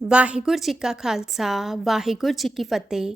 ਵਾਹਿਗੁਰੂ ਜੀ ਕਾ ਖਾਲਸਾ, ਵਾਹਿਗੁਰੂ ਜੀ ਕੀ ਫਤਿਹ।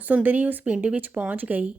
ਸੁੰਦਰੀ ਉਸ ਪਿੰਡ ਵਿੱਚ ਪਹੁੰਚ ਗਈ,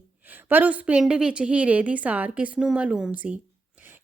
ਪਰ ਉਸ ਪਿੰਡ ਵਿੱਚ ਹੀਰੇ ਦੀ ਸਾਰ ਕਿਸ ਨੂੰ ਮਾਲੂਮ ਸੀ?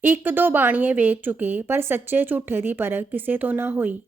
ਇੱਕ ਦੋ ਬਾਣੀਏ ਵੇਖ ਚੁੱਕੇ, ਪਰ ਸੱਚੇ ਝੂਠੇ ਦੀ ਪਰਖ ਕਿਸੇ ਤੋਂ ਨਾ ਹੋਈ।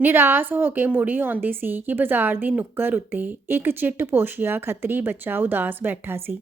ਨਿਰਾਸ਼ ਹੋ ਕੇ ਮੁੜੀ ਆਉਂਦੀ ਸੀ ਕਿ ਬਾਜ਼ਾਰ ਦੀ ਨੁੱਕਰ ਉੱਤੇ ਇੱਕ ਚਿੱਟ ਪੋਸ਼ੀਆ ਖੱਤਰੀ ਬੱਚਾ ਉਦਾਸ ਬੈਠਾ ਸੀ।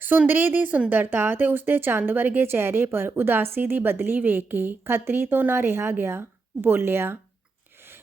ਸੁੰਦਰੀ ਦੀ ਸੁੰਦਰਤਾ ਤੇ ਉਸਦੇ ਚੰਦ ਵਰਗੇ ਚਿਹਰੇ ਪਰ ਉਦਾਸੀ ਦੀ ਬਦਲੀ ਵੇਖ ਕੇ ਖੱਤਰੀ ਤੋਂ ਨਾ ਰਿਹਾ ਗਿਆ, ਬੋਲਿਆ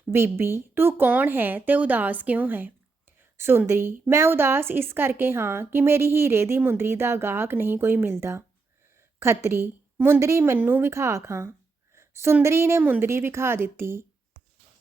ਬੀਬੀ, ਤੂੰ ਕੌਣ ਹੈ ਤੇ ਉਦਾਸ ਕਿਉਂ ਹੈ? ਸੁੰਦਰੀ, ਮੈਂ ਉਦਾਸ ਇਸ ਕਰਕੇ ਹਾਂ ਕਿ ਮੇਰੀ ਹੀਰੇ ਦੀ ਮੁੰਦਰੀ ਦਾ ਗਾਹਕ ਨਹੀਂ ਕੋਈ ਮਿਲਦਾ। ਖੱਤਰੀ, ਮੁੰਦਰੀ ਮੈਨੂੰ ਵਿਖਾ ਖਾਂ। ਸੁੰਦਰੀ ਨੇ ਮੁੰਦਰੀ ਵਿਖਾ ਦਿੱਤੀ।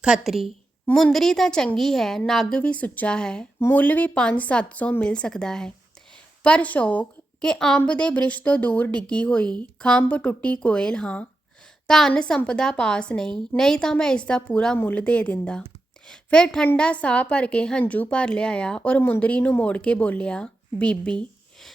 ਖੱਤਰੀ, ਮੁੰਦਰੀ ਤਾਂ ਚੰਗੀ ਹੈ, ਨੱਗ ਵੀ ਸੁੱਚਾ ਹੈ, ਮੁੱਲ ਵੀ 5-700 ਮਿਲ ਸਕਦਾ ਹੈ। ਪਰ ਸ਼ੌਕ ਕਿ ਅੰਬ ਦੇ ਬ੍ਰਿਸ਼ ਤੋਂ ਦੂਰ ਡਿੱਗੀ ਹੋਈ ਖੰਭ ਟੁੱਟੀ ਕੋਇਲ ਹਾਂ ਧਨ ਸੰਪਦਾ ਪਾਸ ਨਹੀਂ ਨਹੀਂ ਤਾਂ ਮੈਂ ਇਸ ਦਾ ਪੂਰਾ ਮੁੱਲ ਦੇ ਦਿੰਦਾ। ਫਿਰ ਠੰਡਾ ਸਾਹ ਭਰ ਕੇ ਹੰਝੂ ਭਰ ਲਿਆਇਆ ਔਰ ਮੁੰਦਰੀ ਨੂੰ ਮੋੜ ਕੇ ਬੋਲਿਆ, ਬੀਬੀ,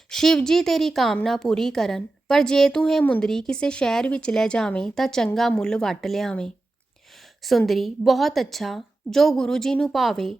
ਸ਼ਿਵਜੀ ਤੇਰੀ ਕਾਮਨਾ ਪੂਰੀ ਕਰਨ, ਪਰ ਜੇ ਤੂੰ ਇਹ ਮੁੰਦਰੀ ਕਿਸੇ ਸ਼ਹਿਰ ਵਿੱਚ ਲੈ ਜਾਵੇਂ ਤਾਂ ਚੰਗਾ ਮੁੱਲ ਵੱਟ ਲਿਆਵੇਂ। ਸੁੰਦਰੀ, ਬਹੁਤ ਅੱਛਾ, ਜੋ ਗੁਰੂ ਜੀ ਨੂੰ ਭਾਵੇ,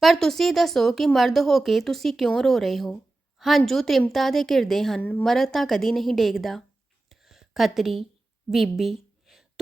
ਪਰ ਤੁਸੀਂ ਦੱਸੋ ਕਿ ਮਰਦ ਹੋ ਕੇ ਤੁਸੀਂ ਕਿਉਂ ਰੋ ਰਹੇ ਹੋ? ਹੰਝੂ ਤ੍ਰਿਮਤਾ ਦੇ ਘਿਰਦੇ ਹਨ, ਮਰਦ ਤਾਂ ਕਦੀ ਨਹੀਂ ਡੇਗਦਾ। ਖਤਰੀ, ਬੀਬੀ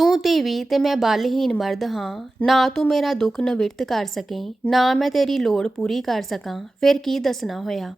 ਤੂੰ ਧੀਵੀ ਤੇ ਮੈਂ ਬਲਹੀਨ ਮਰਦ ਹਾਂ, ਨਾ ਤੂੰ ਮੇਰਾ ਦੁੱਖ ਨਿਵਰਤ ਕਰ ਸਕੇ, ਨਾ ਮੈਂ ਤੇਰੀ ਲੋੜ ਪੂਰੀ ਕਰ ਸਕਾਂ, ਫਿਰ ਕੀ ਦੱਸਣਾ ਹੋਇਆ?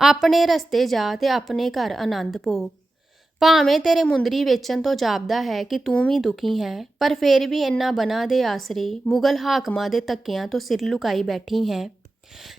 ਆਪਣੇ ਰਸਤੇ ਜਾ ਤੇ ਆਪਣੇ ਘਰ ਆਨੰਦ ਭੋਗ। ਭਾਵੇਂ ਤੇਰੇ ਮੁੰਦਰੀ ਵੇਚਣ ਤੋਂ ਜਾਪਦਾ ਹੈ ਕਿ ਤੂੰ ਵੀ ਦੁਖੀ ਹੈ, ਪਰ ਫੇਰ ਵੀ ਇੰਨਾ ਬਨਾ ਦੇ ਆਸਰੇ ਮੁਗਲ ਹਾਕਮਾਂ ਦੇ ਧੱਕਿਆਂ ਤੋਂ ਸਿਰ ਲੁਕਾਈ ਬੈਠੀ ਹੈ।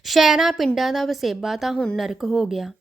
ਸ਼ਹਿਰਾਂ ਪਿੰਡਾਂ ਦਾ ਵਸੇਬਾ ਤਾਂ ਹੁਣ ਨਰਕ ਹੋ ਗਿਆ।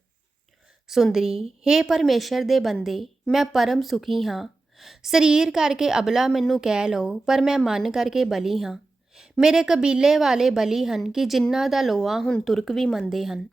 ਸੁੰਦਰੀ हे ਪਰਮੇਸ਼ਰ ਦੇ ਬੰਦੇ, ਮੈਂ ਪਰਮ ਸੁਖੀ ਹਾਂ ਸਰੀਰ ਕਰਕੇ ਅਬਲਾ ਮੈਨੂੰ ਕਹਿ ਲਓ, ਪਰ ਮੈਂ ਮਨ ਕਰਕੇ ਬਲੀ ਹਾਂ। ਮੇਰੇ ਕਬੀਲੇ ਵਾਲੇ ਬਲੀ ਹਨ ਕਿ ਜਿਨ੍ਹਾਂ ਦਾ ਲੋਹਾ ਹੁਣ ਤੁਰਕ ਵੀ ਮੰਨਦੇ ਹਨ।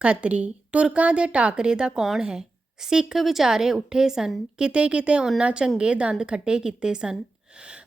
ਖੱਤਰੀ, ਤੁਰਕਾਂ ਦੇ ਟਾਕਰੇ ਦਾ ਕੌਣ ਹੈ? ਸਿੱਖ ਵਿਚਾਰੇ ਉੱਠੇ ਸਨ, ਕਿਤੇ ਕਿਤੇ ਉਹਨਾਂ ਚੰਗੇ ਦੰਦ ਖੱਟੇ ਕੀਤੇ ਸਨ।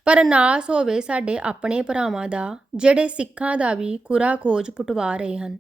ਪਰ ਨਾਸ ਹੋਵੇ ਸਾਡੇ ਆਪਣੇ ਭਰਾਵਾਂ ਦਾ, ਜਿਹੜੇ ਸਿੱਖਾਂ ਦਾ ਵੀ ਖੁਰਾ ਖੋਜ ਪੁਟਵਾ ਰਹੇ ਹਨ।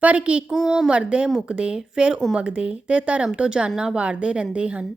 ਪਰ ਕੀਕੂ ਉਹ ਮਰਦੇ ਮੁਕਦੇ, ਫਿਰ ਉਮਗਦੇ ਤੇ ਧਰਮ ਤੋਂ ਜਾਨਾਂ ਵਾਰਦੇ ਰਹਿੰਦੇ ਹਨ।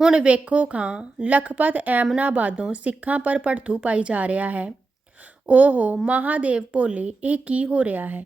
ਹੁਣ ਵੇਖੋ ਖਾਂ ਲਖਪਤ ਐਮਨਾਬਾਦੋਂ ਸਿੱਖਾਂ ਪਰ ਪੜਥੂ ਪਾਈ ਜਾ ਰਿਹਾ ਹੈ। ਓਹੋ, ਮਹਾਦੇਵ ਭੋਲੇ, ਇਹ ਕੀ ਹੋ ਰਿਹਾ ਹੈ?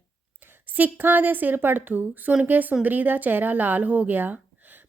ਸਿੱਖਾਂ ਦੇ ਸਿਰ ਪੜਥੂ ਸੁਣ ਕੇ ਸੁੰਦਰੀ ਦਾ ਚਿਹਰਾ ਲਾਲ ਹੋ ਗਿਆ,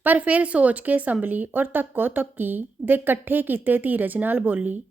ਪਰ ਫਿਰ ਸੋਚ ਕੇ ਸੰਭਲੀ ਔਰ ਤੱਕੋ ਤੱਕੀ ਦੇ ਇਕੱਠੇ ਕੀਤੇ ਧੀਰਜ ਨਾਲ ਬੋਲੀ,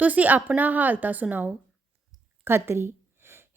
ਤੁਸੀਂ ਆਪਣਾ ਹਾਲ ਤਾਂ ਸੁਣਾਓ। ਖੱਤਰੀ,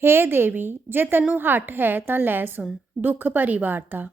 ਹੇ ਦੇਵੀ, ਜੇ ਤੈਨੂੰ ਹੱਟ ਹੈ ਤਾਂ ਲੈ ਸੁਣ, ਦੁੱਖ ਭਰੀ ਵਾਰਤਾ।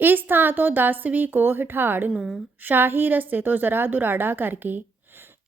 ਇਸ ਥਾਂ ਤੋਂ 10 ਵੀ ਕੋ ਹਿਠਾੜ ਨੂੰ ਸ਼ਾਹੀ ਰਸਤੇ ਤੋਂ ਜ਼ਰਾ ਦੁਰਾੜਾ ਕਰਕੇ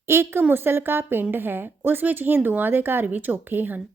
ਇੱਕ ਮੁਸਲਕਾ ਪਿੰਡ ਹੈ, ਉਸ ਵਿੱਚ ਹਿੰਦੂਆਂ ਦੇ ਘਰ ਵੀ ਚੋਖੇ ਹਨ।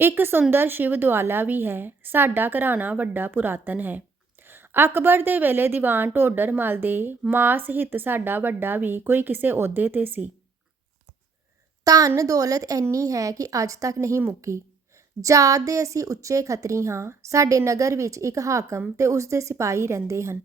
ਇੱਕ ਸੁੰਦਰ ਸ਼ਿਵ ਦੁਆਲਾ ਵੀ ਹੈ, ਸਾਡਾ ਘਰਾਣਾ ਵੱਡਾ ਪੁਰਾਤਨ ਹੈ। ਅਕਬਰ ਦੇ ਵੇਲੇ ਦੀਵਾਨ ਢੋਡਰ ਮਲ ਦੇ ਮਾਸ ਹਿੱਤ ਸਾਡਾ ਵੱਡਾ ਵੀ ਕੋਈ ਕਿਸੇ ਅਹੁਦੇ ਤੇ ਸੀ। ਧਨ ਦੌਲਤ ਇੰਨੀ ਹੈ ਕਿ ਅੱਜ ਤੱਕ ਨਹੀਂ ਮੁੱਕੀ। ਜਾਤ ਦੇ ਅਸੀਂ ਉੱਚੇ ਖੱਤਰੀ ਹਾਂ, ਸਾਡੇ ਨਗਰ ਵਿੱਚ ਇੱਕ ਹਾਕਮ ਤੇ ਉਸ ਦੇ ਸਿਪਾਹੀ ਰਹਿੰਦੇ ਹਨ।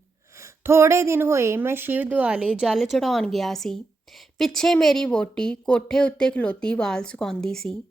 ਥੋੜੇ ਦਿਨ ਹੋਏ ਮੈਂ ਸ਼ਿਵ ਦੁਆਲੇ ਜਲ ਚੜਾਉਣ ਗਿਆ ਸੀ। ਪਿੱਛੇ ਮੇਰੀ ਵੋਟੀ ਕੋਠੇ ਉੱਤੇ ਖਲੋਤੀ ਵਾਲ ਸੁਕਾਉਂਦੀ ਸੀ।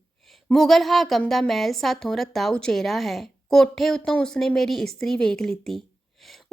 ਮੁਗਲ ਹਾਕਮ ਦਾ ਮਹਿਲ ਸਾਥੋਂ ਰੱਤਾ ਉਚੇਰਾ ਹੈ, ਕੋਠੇ ਉੱਤੋਂ ਉਸਨੇ ਮੇਰੀ ਇਸਤਰੀ ਵੇਖ ਲਿੱਤੀ।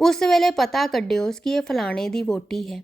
ਉਸ ਵੇਲੇ ਪਤਾ ਕੱਢਿਓ ਕਿ ਇਹ ਫਲਾਣੇ ਦੀ ਵੋਟੀ ਹੈ।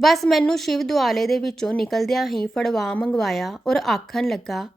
ਬਸ ਮੈਨੂੰ ਸ਼ਿਵ ਦੁਆਲੇ ਦੇ ਵਿੱਚੋਂ ਨਿਕਲਦਿਆਂ ਹੀ ਫੜਵਾ ਮੰਗਵਾਇਆ ਔਰ ਆਖਣ ਲੱਗਾ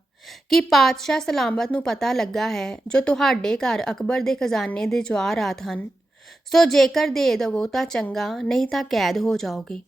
ਕਿ ਪਾਤਸ਼ਾਹ ਸਲਾਮਤ ਨੂੰ ਪਤਾ ਲੱਗਾ ਹੈ ਜੋ ਤੁਹਾਡੇ ਘਰ ਅਕਬਰ ਦੇ ਖਜ਼ਾਨੇ ਦੇ ਜਵਾਹਰਾਤ ਹਨ। ਸੋ ਜੇਕਰ ਦੇ ਦਵੋ ਤਾਂ ਚੰਗਾ, ਨਹੀਂ ਤਾਂ ਕੈਦ ਹੋ ਜਾਓਗੇ।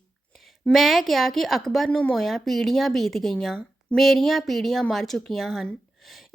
ਮੈਂ ਕਿਹਾ ਕਿ ਅਕਬਰ ਨੂੰ ਮੋਇਆ ਪੀੜੀਆਂ ਬੀਤ ਗਈਆਂ, ਮੇਰੀਆਂ ਪੀੜੀਆਂ ਮਰ ਚੁੱਕੀਆਂ ਹਨ।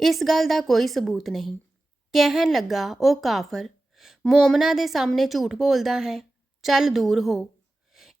ਇਸ ਗੱਲ ਦਾ ਕੋਈ ਸਬੂਤ ਨਹੀਂ। ਕਹਿਣ ਲੱਗਾ, ਉਹ ਕਾਫਰ, ਮੋਮਨਾ ਦੇ ਸਾਹਮਣੇ ਝੂਠ ਬੋਲਦਾ ਹੈ, ਚੱਲ ਦੂਰ ਹੋ।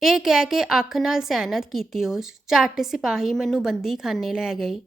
ਇਹ ਕਹਿ ਕੇ ਅੱਖ ਨਾਲ ਸੈਨਤ ਕੀਤੀ ਉਸ, ਝੱਟ ਸਿਪਾਹੀ ਮੈਨੂੰ ਬੰਦੀਖਾਨੇ ਲੈ ਗਏ।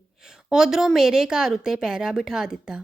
ਉਧਰੋਂ ਮੇਰੇ ਘਰ ਉੱਤੇ ਪਹਿਰਾ ਬਿਠਾ ਦਿੱਤਾ।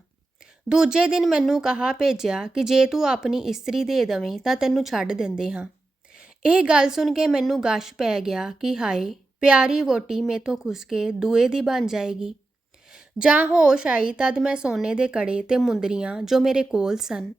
ਦੂਜੇ ਦਿਨ ਮੈਨੂੰ ਕਹਾ ਭੇਜਿਆ ਕਿ ਜੇ ਤੂੰ ਆਪਣੀ ਇਸਤਰੀ ਦੇ ਦਵੇਂ ਤਾਂ ਤੈਨੂੰ ਛੱਡ ਦਿੰਦੇ ਹਾਂ। ਇਹ ਗੱਲ ਸੁਣ ਕੇ ਮੈਨੂੰ ਗਸ਼ ਪੈ ਗਿਆ ਕਿ ਹਾਏ, ਪਿਆਰੀ ਵੋਟੀ ਮੇਥੋਂ ਖੁਸ ਕੇ ਦੂਏ ਦੀ ਬਣ ਜਾਏਗੀ। ਜਾਂ ਹੋਸ਼ ਆਈ ਤਦ ਮੈਂ ਸੋਨੇ ਦੇ ਕੜੇ ਤੇ ਮੁੰਦਰੀਆਂ ਜੋ ਮੇਰੇ ਕੋਲ ਸਨ,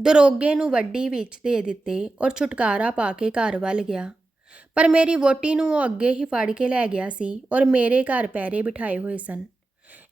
ਦਰੋਗੇ ਨੂੰ ਵੱਡੀ ਵਿੱਚ ਦੇ ਦਿੱਤੇ ਔਰ ਛੁਟਕਾਰਾ ਪਾ ਕੇ ਘਰ ਵੱਲ ਗਿਆ। ਪਰ ਮੇਰੀ ਵੋਟੀ ਨੂੰ ਉਹ ਅੱਗੇ ਹੀ ਫੜ ਕੇ ਲੈ ਗਿਆ ਸੀ ਔਰ ਮੇਰੇ ਘਰ ਪੈਰੇ ਬਿਠਾਏ ਹੋਏ ਸਨ।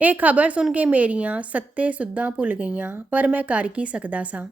ਇਹ ਖਬਰ ਸੁਣ ਕੇ ਮੇਰੀਆਂ ਸੱਤੇ ਸੁੱਧਾਂ ਭੁੱਲ ਗਈਆਂ, ਪਰ ਮੈਂ ਕਰ ਕੀ ਸਕਦਾ ਸਾਂ?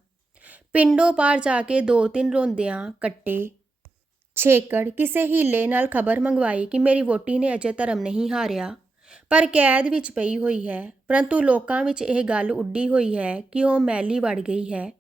ਪਿੰਡੋਂ ਪਾਰ ਜਾ ਕੇ ਦੋ ਤਿੰਨ ਰੋਂਦਿਆਂ ਕੱਟੇ, ਛੇਕੜ, ਕਿਸੇ ਹੀਲੇ ਨਾਲ ਖਬਰ ਮੰਗਵਾਈ ਕਿ ਮੇਰੀ ਵੋਟੀ ਨੇ ਅਜੇ ਧਰਮ ਨਹੀਂ ਹਾਰਿਆ। ਪਰ ਕੈਦ ਵਿੱਚ ਪਈ ਹੋਈ ਹੈ, ਪਰੰਤੂ ਲੋਕਾਂ ਵਿੱਚ ਇਹ ਗੱਲ ਉੱਡੀ ਹੋਈ ਹੈ ਕਿ ਉਹ ਮੈਲੀ ਵੜ ਗਈ ਹੈ।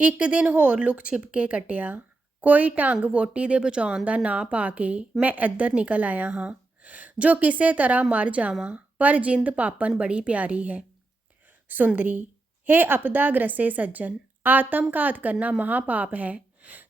ਇੱਕ ਦਿਨ ਹੋਰ ਲੁਕ ਛਿਪ ਕੇ ਕਟਿਆ। ਕੋਈ ਢੰਗ ਵੋਟੀ ਦੇ ਬਚਾਉਣ ਦਾ ਨਾਂ ਪਾ ਕੇ ਮੈਂ ਇੱਧਰ ਨਿਕਲ ਆਇਆ ਹਾਂ, ਜੋ ਕਿਸੇ ਤਰ੍ਹਾਂ ਮਰ ਜਾਵਾਂ, ਪਰ ਜਿੰਦ ਪਾਪਨ ਬੜੀ ਪਿਆਰੀ ਹੈ। ਸੁੰਦਰੀ, ਹੇ ਅਪਦਾ ਗ੍ਰਸੇ ਸੱਜਣ, ਆਤਮਘਾਤ ਕਰਨਾ ਮਹਾਪਾਪ ਹੈ,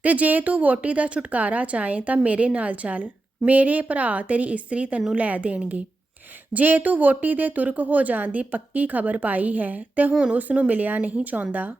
ਤੇ ਜੇ ਤੂੰ ਵੋਟੀ ਦਾ ਛੁਟਕਾਰਾ ਚਾਹੇ ਤਾਂ ਮੇਰੇ ਨਾਲ ਚੱਲ, ਮੇਰੇ ਭਰਾ ਤੇਰੀ ਇਸਤਰੀ ਤੈਨੂੰ ਲੈ ਦੇਣਗੇ। ਜੇ ਤੂੰ ਵੋਟੀ ਦੇ ਤੁਰਕ ਹੋ ਜਾਣ ਦੀ ਪੱਕੀ ਖਬਰ ਪਾਈ ਹੈ ਤੇ ਹੁਣ ਉਸ ਨੂੰ ਮਿਲਿਆ ਨਹੀਂ ਚਾਹੁੰਦਾ,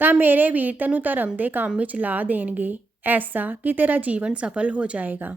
ਤਾਂ ਮੇਰੇ ਵੀਰ ਤੈਨੂੰ ਧਰਮ ਦੇ ਕੰਮ ਵਿੱਚ ਲਾ ਦੇਣਗੇ ਐਸਾ ਕਿ ਤੇਰਾ ਜੀਵਨ ਸਫਲ ਹੋ ਜਾਏਗਾ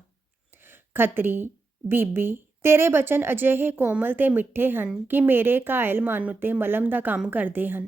ਖੱਤਰੀ ਬੀਬੀ ਤੇਰੇ ਬਚਨ ਅਜਿਹੇ ਕੋਮਲ ਤੇ ਮਿੱਠੇ ਹਨ ਕਿ ਮੇਰੇ ਘਾਇਲ ਮਨ ਉਤੇ ਮਲਮ ਦਾ ਕੰਮ ਕਰਦੇ ਹਨ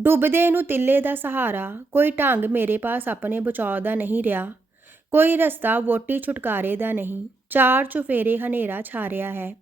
ਡੁੱਬਦੇ ਨੂੰ ਤਿੱਲੇ ਦਾ ਸਹਾਰਾ ਕੋਈ ਢੰਗ ਮੇਰੇ ਪਾਸ ਆਪਣੇ ਬਚਾਅ ਦਾ ਨਹੀਂ ਰਿਹਾ ਕੋਈ ਰਸਤਾ ਵੋਟੀ ਛੁਟਕਾਰੇ ਦਾ ਨਹੀਂ ਚਾਰ ਚੁਫੇਰੇ ਹਨੇਰਾ ਛਾ ਰਿਹਾ ਹੈ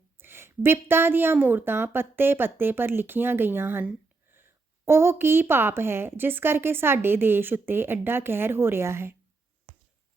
ਬਿਪਤਾ ਦੀਆਂ ਮੂਰਤਾਂ ਪੱਤੇ ਪੱਤੇ ਪਰ ਲਿਖੀਆਂ ਗਈਆਂ ਹਨ ਉਹ ਕੀ ਪਾਪ ਹੈ ਜਿਸ ਕਰਕੇ ਸਾਡੇ ਦੇਸ਼ ਉੱਤੇ ਐਡਾ ਕਹਿਰ ਹੋ ਰਿਹਾ ਹੈ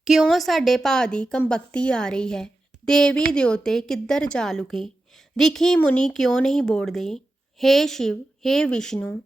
ਕਿਉਂ ਸਾਡੇ ਭਾ ਦੀ ਕੰਬਕਤੀ ਆ ਰਹੀ ਹੈ? ਦੇਵੀ ਦਿਓਤੇ ਕਿੱਧਰ ਜਾ ਲੁਕੇ? ਰਿਖੀ ਮੁਨੀ ਕਿਉਂ ਨਹੀਂ ਬੋੜਦੇ? ਹੇ ਸ਼ਿਵ, ਹੇ ਵਿਸ਼ਨੂੰ,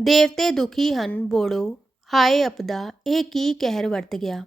ਦੇਵਤੇ ਦੁਖੀ ਹਨ ਬੋੜੋ। ਹਾਏ ਅਪਦਾ, ਇਹ ਕੀ ਕਹਿਰ ਵਰਤ ਗਿਆ?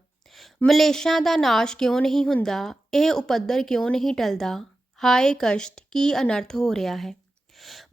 ਮਲੇਸ਼ਾਂ ਦਾ ਨਾਸ਼ ਕਿਉਂ ਨਹੀਂ ਹੁੰਦਾ? ਇਹ ਉਪੱਦਰ ਕਿਉਂ ਨਹੀਂ ਟਲਦਾ? ਹਾਏ ਕਸ਼ਟ, ਕੀ ਅਨਰਥ ਹੋ ਰਿਹਾ ਹੈ?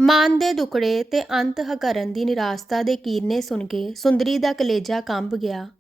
ਮਨ ਦੇ ਦੁਕੜੇ ਤੇ ਅੰਤ ਹਕਰਨ ਦੀ ਨਿਰਾਸਤਾ ਦੇ ਕੀਰਨੇ ਸੁਣ ਕੇ ਸੁੰਦਰੀ ਦਾ ਕਲੇਜਾ ਕੰਬ ਗਿਆ।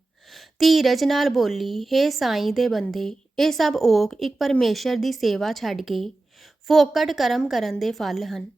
ਧੀਰਜ ਨਾਲ ਬੋਲੀ, ਹੇ ਸਾਈਂ ਦੇ ਬੰਦੇ, ਇਹ ਸਭ ਓਕ ਇੱਕ ਪਰਮੇਸ਼ਰ ਦੀ ਸੇਵਾ ਛੱਡ ਕੇ ਫੋਕਟ ਕਰਮ ਕਰਨ ਦੇ ਫਲ ਹਨ।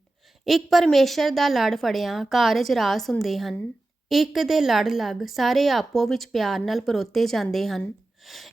ਇੱਕ ਪਰਮੇਸ਼ਰ ਦਾ ਲੜ ਫੜਿਆ ਕਾਰਜ ਰਾਸ ਹੁੰਦੇ ਹਨ। ਇੱਕ ਦੇ ਲੜ ਲੱਗ ਸਾਰੇ ਆਪੋ ਵਿੱਚ ਪਿਆਰ ਨਾਲ ਪਰੋਤੇ ਜਾਂਦੇ ਹਨ।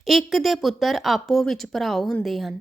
ਇੱਕ ਦੇ ਪੁੱਤਰ ਆਪੋ ਵਿੱਚ ਭਰਾਓ ਹੁੰਦੇ ਹਨ।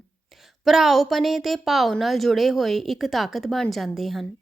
ਭਰਾਓਪਨੇ ਤੇ ਭਾਵ ਨਾਲ ਜੁੜੇ ਹੋਏ ਇੱਕ ਤਾਕਤ ਬਣ ਜਾਂਦੇ ਹਨ।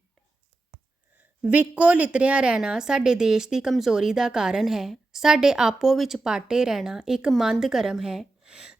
ਵਿਕੋ ਲਿਤਰਿਆਂ ਰਹਿਣਾ ਸਾਡੇ ਦੇਸ਼ ਦੀ ਕਮਜ਼ੋਰੀ ਦਾ ਕਾਰਨ ਹੈ। ਸਾਡੇ ਆਪੋ ਵਿੱਚ ਪਾਟੇ ਰਹਿਣਾ ਇੱਕ ਮੰਦ ਕਰਮ ਹੈ,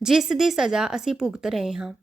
ਜਿਸ ਦੀ ਸਜ਼ਾ ਅਸੀਂ ਭੁਗਤ ਰਹੇ ਹਾਂ।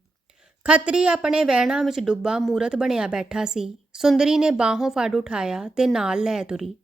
ਖੱਤਰੀ ਆਪਣੇ ਵਹਿਣਾ ਵਿੱਚ ਡੁੱਬਾ ਮੂਰਤ ਬਣਿਆ ਬੈਠਾ ਸੀ। ਸੁੰਦਰੀ ਨੇ ਬਾਹੋਂ ਫੜ ਉਠਾਇਆ ਤੇ ਨਾਲ ਲੈ ਤੁਰੀ।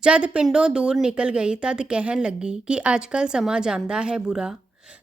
ਜਦ ਪਿੰਡੋਂ ਦੂਰ ਨਿਕਲ ਗਈ ਤਦ ਕਹਿਣ ਲੱਗੀ ਕਿ ਅੱਜਕੱਲ ਸਮਾਂ ਜਾਂਦਾ ਹੈ ਬੁਰਾ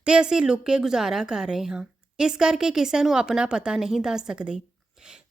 ਤੇ ਅਸੀਂ ਲੁੱਕੇ ਗੁਜ਼ਾਰਾ ਕਰ ਰਹੇ ਹਾਂ। ਇਸ ਕਰਕੇ ਕਿਸੇ ਨੂੰ ਆਪਣਾ ਪਤਾ ਨਹੀਂ ਦੱਸ ਸਕਦੇ।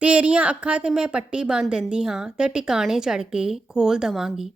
ਤੇਰੀਆਂ ਅੱਖਾਂ ਤੇ ਮੈਂ ਪੱਟੀ ਬੰਨ ਦਿੰਦੀ ਹਾਂ ਤੇ ਟਿਕਾਣੇ ਚੜ ਕੇ ਖੋਲ ਦਵਾਂਗੀ।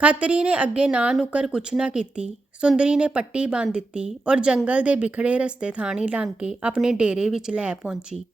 ਖੱਤਰੀ ਨੇ ਅੱਗੇ ਨਾ ਨੁਕਰ ਕੁਛ ਨਾ ਕੀਤੀ। ਸੁੰਦਰੀ ਨੇ ਪੱਟੀ ਬੰਨ ਦਿੱਤੀ ਔਰ ਜੰਗਲ ਦੇ ਬਿਖੜੇ ਰਸਤੇ ਥਾਣੀ ਲੰਘ ਕੇ ਆਪਣੇ ਡੇਰੇ ਵਿੱਚ ਲੈ ਪਹੁੰਚੀ।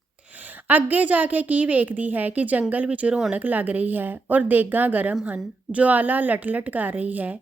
ਅੱਗੇ ਜਾ ਕੇ ਕੀ ਵੇਖਦੀ ਹੈ ਕਿ ਜੰਗਲ ਵਿੱਚ ਰੌਣਕ ਲੱਗ ਰਹੀ ਹੈ ਔਰ ਦੇਗਾਂ ਗਰਮ ਹਨ ਜਵਾਲਾ ਲਟਲਟ ਕਰ ਰਹੀ ਹੈ।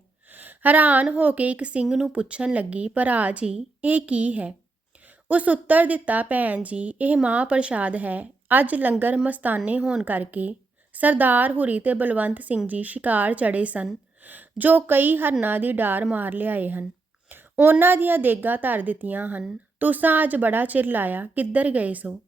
ਹੈਰਾਨ ਹੋ ਕੇ ਇੱਕ ਸਿੰਘ ਨੂੰ ਪੁੱਛਣ ਲੱਗੀ ਭਰਾ ਜੀ, ਇਹ ਕੀ ਹੈ? ਉਸ ਉੱਤਰ ਦਿੱਤਾ, ਭੈਣ ਜੀ, ਇਹ ਮਾਂ ਪ੍ਰਸ਼ਾਦ ਹੈ। ਅੱਜ ਲੰਗਰ ਮਸਤਾਨੇ ਹੋਣ ਕਰਕੇ ਸਰਦਾਰ ਹੁਰੀ ਤੇ ਬਲਵੰਤ ਸਿੰਘ ਜੀ ਸ਼ਿਕਾਰ ਚੜੇ ਸਨ। ਜੋ ਕਈ ਹਰਨਾਂ ਦੀ ਡਾਰ ਮਾਰ ਲਿਆਏ ਹਨ। ਉਹਨਾਂ ਦੀਆਂ ਦੇਗਾਂ ਧਰ ਦਿੱਤੀਆਂ ਹਨ। ਤੁਸਾਂ ਅੱਜ ਬੜਾ ਚਿਰ ਲਾਇਆ ਕਿੱਧਰ ਗਏ ਸੋ?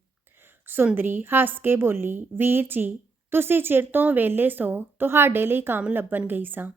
ਸੁੰਦਰੀ ਹੱਸ ਕੇ ਬੋਲੀ, ਵੀਰ ਜੀ, ਤੁਸੀਂ ਚਿਰ ਤੋਂ ਵੇਲੇ ਸੋ, ਤੁਹਾਡੇ ਲਈ ਕੰਮ ਲੱਭਣ ਗਈ ਸਾਂ।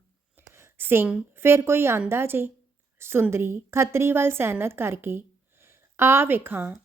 ਸਿੰਘ ਫਿਰ ਕੋਈ ਆਂਦਾ ਜੇ? ਸੁੰਦਰੀ ਖੱਤਰੀ ਵੱਲ ਸੈਨਤ ਕਰਕੇ ਆ ਵੇਖਾਂ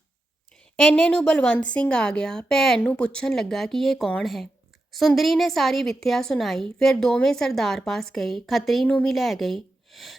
ਐਨੇ ਨੂੰ ਬਲਵੰਤ ਸਿੰਘ ਆ ਗਿਆ, ਭੈਣ ਨੂੰ ਪੁੱਛਣ ਲੱਗਾ ਕਿ ਇਹ ਕੌਣ ਹੈ? ਸੁੰਦਰੀ ਨੇ ਸਾਰੀ ਵਿਥਿਆ ਸੁਣਾਈ, ਫਿਰ ਦੋਵੇਂ ਸਰਦਾਰ ਪਾਸ ਗਏ, ਖੱਤਰੀ ਨੂੰ ਵੀ ਲੈ ਗਏ।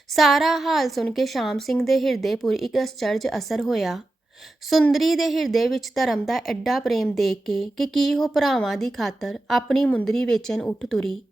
ਸਾਰਾ ਹਾਲ ਸੁਣ ਕੇ ਸ਼ਾਮ ਸਿੰਘ ਦੇ ਹਿਰਦੇ ਪੁਰ ਇੱਕ ਅਸਚਰਜ ਅਸਰ ਹੋਇਆ। ਸੁੰਦਰੀ ਦੇ ਹਿਰਦੇ ਵਿੱਚ ਧਰਮ ਦਾ ਐਡਾ ਪ੍ਰੇਮ ਦੇਖ ਕੇ ਕਿ ਕੀ ਉਹ ਭਰਾਵਾਂ ਦੀ ਖਾਤਰ ਆਪਣੀ ਮੁੰਦਰੀ ਵੇਚਣ ਉੱਠ ਤੁਰੀ।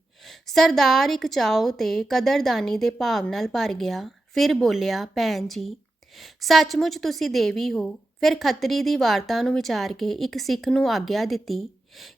ਸਰਦਾਰ ਇੱਕ ਚਾਉ ਤੇ ਕਦਰਦਾਨੀ ਦੇ ਭਾਵ ਨਾਲ ਭਰ ਗਿਆ, ਫਿਰ ਬੋਲਿਆ, ਭੈਣ ਜੀ, ਸੱਚਮੁੱਚ ਤੁਸੀਂ ਦੇਵੀ ਹੋ। ਫਿਰ ਖੱਤਰੀ ਦੀ ਵਾਰਤਾ ਨੂੰ ਵਿਚਾਰ ਕੇ ਇੱਕ ਸਿੱਖ ਨੂੰ ਆਗਿਆ ਦਿੱਤੀ।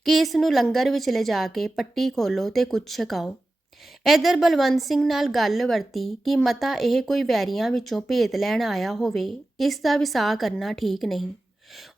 ਕਿ ਇਸ ਨੂੰ ਲੰਗਰ ਵਿੱਚ ਲਿਜਾ ਕੇ ਪੱਟੀ ਖੋਲੋ ਤੇ ਕੁਛ ਛਕਾਓ ਇਧਰ ਬਲਵੰਤ ਸਿੰਘ ਨਾਲ ਗੱਲ ਵਰਤੀ ਕਿ ਮਤਾ ਇਹ ਕੋਈ ਵੈਰੀਆਂ ਵਿੱਚੋਂ ਭੇਤ ਲੈਣ ਆਇਆ ਹੋਵੇ, ਇਸ ਦਾ ਵਿਸਾਹ ਕਰਨਾ ਠੀਕ ਨਹੀਂ।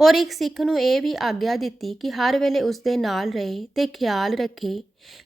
ਔਰ ਇੱਕ ਸਿੱਖ ਨੂੰ ਇਹ ਵੀ ਆਗਿਆ ਦਿੱਤੀ ਕਿ ਹਰ ਵੇਲੇ ਉਸ ਦੇ ਨਾਲ ਰਹੇ ਤੇ ਖਿਆਲ ਰੱਖੇ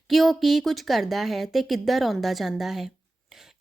ਕਿ ਉਹ ਕੀ ਕੁਝ ਕਰਦਾ ਹੈ ਤੇ ਕਿੱਧਰ ਆਉਂਦਾ ਜਾਂਦਾ ਹੈ।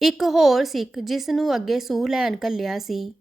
ਇੱਕ ਹੋਰ ਸਿੱਖ ਜਿਸ ਨੂੰ ਅੱਗੇ ਸੂਹ ਲੈਣ ਕੱਲਿਆ ਸੀ,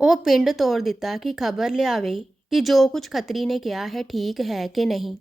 ਉਹ ਪਿੰਡ ਤੋੜ ਦਿੱਤਾ ਕਿ ਖਬਰ ਲਿਆਵੇ ਕਿ ਜੋ ਕੁਝ ਖੱਤਰੀ ਨੇ ਕਿਹਾ ਹੈ, ਠੀਕ ਹੈ ਕਿ ਨਹੀਂ।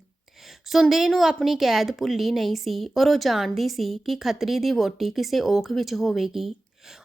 ਸੁੰਦਰੀ ਨੂੰ ਆਪਣੀ ਕੈਦ ਭੁੱਲੀ ਨਹੀਂ ਸੀ ਔਰ ਉਹ ਜਾਣਦੀ ਸੀ ਕਿ ਖੱਤਰੀ ਦੀ ਵੋਟੀ ਕਿਸੇ ਔਖ ਵਿੱਚ ਹੋਵੇਗੀ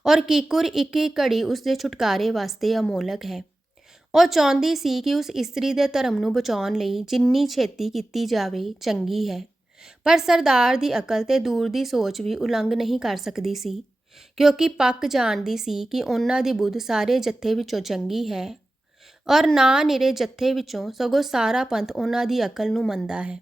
ਔਰ ਕੀਕੁਰ ਇੱਕ ਇੱਕ ਘੜੀ ਉਸ ਦੇ ਛੁਟਕਾਰੇ ਵਾਸਤੇ ਅਮੋਲਕ ਹੈ। ਉਹ ਚਾਹੁੰਦੀ ਸੀ ਕਿ ਉਸ ਇਸਤਰੀ ਦੇ ਧਰਮ ਨੂੰ ਬਚਾਉਣ ਲਈ ਜਿੰਨੀ ਛੇਤੀ ਕੀਤੀ ਜਾਵੇ, ਚੰਗੀ ਹੈ। ਪਰ ਸਰਦਾਰ ਦੀ ਅਕਲ ਤੇ ਦੂਰ ਦੀ ਸੋਚ ਵੀ ਉਲੰਘ ਨਹੀਂ ਕਰ ਸਕਦੀ ਸੀ, ਕਿਉਂਕਿ ਪੱਕ ਜਾਣਦੀ ਸੀ ਕਿ ਉਹਨਾਂ ਦੀ ਬੁੱਧ ਸਾਰੇ ਜੱਥੇ ਵਿੱਚੋਂ ਚੰਗੀ ਹੈ ਔਰ ਨਾ ਨਿਰੇ ਜੱਥੇ ਵਿੱਚੋਂ ਸਗੋਂ ਸਾਰਾ ਪੰਥ ਉਹਨਾਂ ਦੀ ਅਕਲ ਨੂੰ ਮੰਨਦਾ ਹੈ।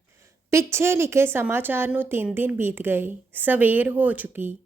ਪਿੱਛੇ ਲਿਖੇ ਸਮਾਚਾਰ ਨੂੰ ਤਿੰਨ ਦਿਨ ਬੀਤ ਗਏ, ਸਵੇਰ ਹੋ ਚੁੱਕੀ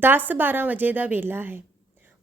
10-12 ਵਜੇ ਦਾ ਵੇਲਾ ਹੈ।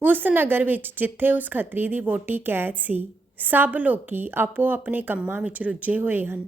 ਉਸ ਨਗਰ ਵਿੱਚ ਜਿੱਥੇ ਉਸ ਖੱਤਰੀ ਦੀ ਵੋਟੀ ਕੈਦ ਸੀ, ਸਭ ਲੋਕੀ ਆਪੋ ਆਪਣੇ ਕੰਮਾਂ ਵਿੱਚ ਰੁੱਝੇ ਹੋਏ ਹਨ।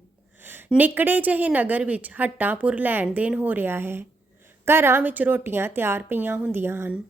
ਨਿਕੜੇ ਜਿਹੇ ਨਗਰ ਵਿੱਚ ਹੱਟਾਂਪੁਰ ਲੈਣ ਦੇਣ ਹੋ ਰਿਹਾ ਹੈ। ਘਰਾਂ ਵਿੱਚ ਰੋਟੀਆਂ ਤਿਆਰ ਪਈਆਂ ਹੁੰਦੀਆਂ ਹਨ।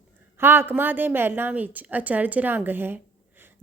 ਹਾਕਮਾਂ ਦੇ ਮਹਿਲਾਂ ਵਿੱਚ ਅਚਰਜ ਰੰਗ ਹੈ।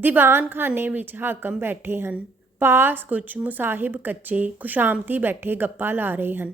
ਦੀਵਾਨਖਾਨੇ ਵਿੱਚ ਹਾਕਮ ਬੈਠੇ ਹਨ। ਪਾਸ ਕੁਝ ਮੁਸਾਹਿਬ ਕੱਚੇ ਖੁਸ਼ਾਮਤੀ ਬੈਠੇ ਗੱਪਾਂ ਲਾ ਰਹੇ ਹਨ।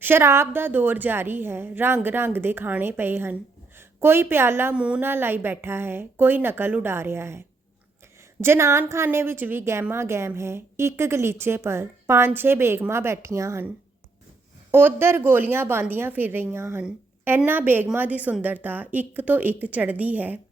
ਸ਼ਰਾਬ ਦਾ ਦੌਰ ਜਾਰੀ ਹੈ, ਰੰਗ ਰੰਗ ਦੇ ਖਾਣੇ ਪਏ ਹਨ। ਕੋਈ ਪਿਆਲਾ ਮੂੰਹ ਨਾਲ ਲਾਈ ਬੈਠਾ ਹੈ, ਕੋਈ ਨਕਲ ਉਡਾ ਰਿਹਾ ਹੈ। ਜਨਾਨਖਾਨੇ ਵਿੱਚ ਵੀ ਗਹਿਮਾ ਗਹਿਮ ਹੈ, ਇੱਕ ਗਲੀਚੇ ਪਰ ਪੰਜ ਛੇ ਬੇਗਮਾਂ ਬੈਠੀਆਂ ਹਨ। ਉਧਰ ਗੋਲੀਆਂ ਬਾਂਦੀਆਂ ਫਿਰ ਰਹੀਆਂ ਹਨ। ਇਹਨਾਂ ਬੇਗਮਾਂ ਦੀ ਸੁੰਦਰਤਾ ਇੱਕ ਤੋਂ ਇੱਕ ਚੜ੍ਹਦੀ ਹੈ।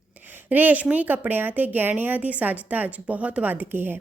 ਰੇਸ਼ਮੀ ਕੱਪੜਿਆਂ ਤੇ ਗਹਿਣਿਆਂ ਦੀ ਸਜ ਧਜ ਬਹੁਤ ਵੱਧ ਕੇ ਹੈ।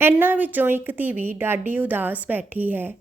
ਇਹਨਾਂ ਵਿੱਚੋਂ ਇੱਕ ਧੀ ਵੀ ਡਾਢੀ ਉਦਾਸ ਬੈਠੀ ਹੈ।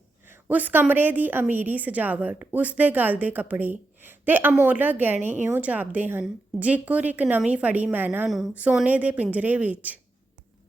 ਉਸ ਕਮਰੇ ਦੀ ਅਮੀਰੀ ਸਜਾਵਟ, ਉਸ ਦੇ ਗਲ ਦੇ ਕੱਪੜੇ ਤੇ ਅਮੋਲਕ ਗਹਿਣੇ ਇਉਂ ਜਾਪਦੇ ਹਨ, ਜਿਕੁਰ ਇੱਕ ਨਵੀਂ ਫੜੀ ਮੈਨਾ ਨੂੰ ਸੋਨੇ ਦੇ ਪਿੰਜਰੇ ਵਿੱਚ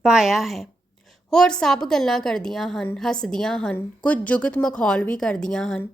ਪਾਇਆ ਹੈ। ਹੋਰ ਸਭ ਗੱਲਾਂ ਕਰਦੀਆਂ ਹਨ, ਹੱਸਦੀਆਂ ਹਨ, ਕੁਝ ਜੁਗਤ ਮਖੌਲ ਵੀ ਕਰਦੀਆਂ ਹਨ,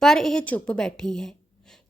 ਪਰ ਇਹ ਚੁੱਪ ਬੈਠੀ ਹੈ।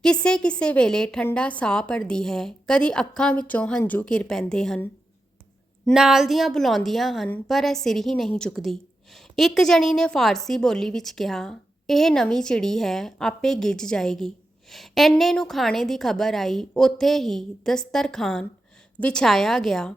ਕਿਸੇ ਕਿਸੇ ਵੇਲੇ ਠੰਡਾ ਸਾਹ ਭਰਦੀ ਹੈ, ਕਦੀ ਅੱਖਾਂ ਵਿੱਚੋਂ ਹੰਝੂ ਕਿਰ ਪੈਂਦੇ ਹਨ। ਨਾਲ ਦੀਆਂ ਬੁਲਾਉਂਦੀਆਂ ਹਨ, ਪਰ ਇਹ ਸਿਰ ਹੀ ਨਹੀਂ ਚੁੱਕਦੀ। ਇੱਕ ਜਣੀ ਨੇ ਫਾਰਸੀ ਬੋਲੀ ਵਿੱਚ ਕਿਹਾ, ਇਹ ਨਵੀਂ ਚਿੜੀ ਹੈ, ਆਪੇ ਗਿੱਜ ਜਾਏਗੀ। ਐਨੇ ਨੂੰ ਖਾਣੇ ਦੀ ਖਬਰ ਆਈ, ਉੱਥੇ ਹੀ ਦਸਤਰਖਾਨ ਵਿਛਾਇਆ ਗਿਆ।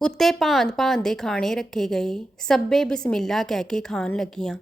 ਉੱਤੇ ਭਾਂਤ ਭਾਂਤ ਦੇ ਖਾਣੇ ਰੱਖੇ ਗਏ, ਸੱਬੇ ਬਿਸਮਿਲ੍ਲਾ ਕਹਿ ਕੇ ਖਾਣ ਲੱਗੀਆਂ।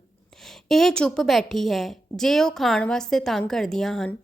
ਇਹ ਚੁੱਪ ਬੈਠੀ ਹੈ, ਜੇ ਉਹ ਖਾਣ ਵਾਸਤੇ ਤੰਗ ਕਰਦੀਆਂ ਹਨ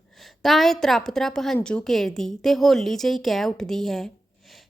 ਤਾਂ ਇਹ ਤਰਪ ਤਰਪ ਹੰਝੂ ਘੇਰਦੀ ਤੇ ਹੋਲੀ ਜਿਹੀ ਕਹਿ ਉੱਠਦੀ ਹੈ,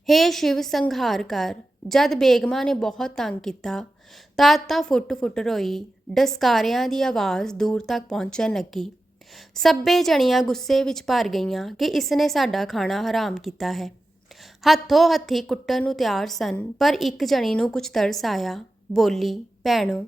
ਹੇ ਸ਼ਿਵ ਸੰਘਾਰ ਕਰ, ਜਦ ਬੇਗਮਾ ਨੇ ਬਹੁਤ ਤੰਗ ਕੀਤਾ ਤਦ ਤਾਂ ਫੁੱਟ ਫੁੱਟ ਰੋਈ ਡਸਕਾਰਿਆਂ ਦੀ ਆਵਾਜ਼ ਦੂਰ ਤੱਕ ਪਹੁੰਚਣ ਲੱਗੀ। ਸੱਬੇ ਜਣੀਆਂ ਗੁੱਸੇ ਵਿੱਚ ਭਰ ਗਈਆਂ ਕਿ ਇਸਨੇ ਸਾਡਾ ਖਾਣਾ ਹਰਾਮ ਕੀਤਾ ਹੈ। ਹੱਥੋਂ ਹੱਥੀ ਕੁੱਟਣ ਨੂੰ ਤਿਆਰ ਸਨ, ਪਰ ਇੱਕ ਜਣੀ ਨੂੰ ਕੁਝ ਤਰਸ ਆਇਆ। ਬੋਲੀ, ਭੈਣੋ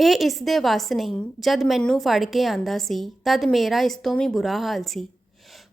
ਇਹ ਇਸ ਦੇ ਵੱਸ ਨਹੀਂ, ਜਦ ਮੈਨੂੰ ਫੜ ਕੇ ਆਂਦਾ ਸੀ, ਤਦ ਮੇਰਾ ਇਸ ਤੋਂ ਵੀ ਬੁਰਾ ਹਾਲ ਸੀ।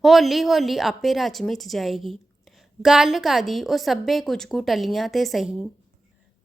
ਹੌਲੀ ਹੌਲੀ ਆਪੇ ਰਚ ਮਿਚ ਜਾਏਗੀ। ਗੱਲ ਕਾਦੀ, ਉਹ ਸੱਬੇ ਕੁਝ ਕੁ ਟੱਲੀਆਂ ਤੇ ਸਹੀ।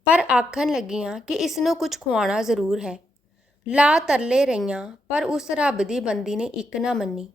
ਪਰ ਆਖਣ ਲੱਗੀਆਂ ਕਿ ਇਸ ਨੂੰ ਕੁਝ ਖਵਾਉਣਾ ਜ਼ਰੂਰ ਹੈ। ਲਾ ਤਰਲੇ ਰਹੀਆਂ, ਪਰ ਉਸ ਰੱਬ ਦੀ ਬੰਦੀ ਨੇ ਇੱਕ ਨਾ ਮੰਨੀ।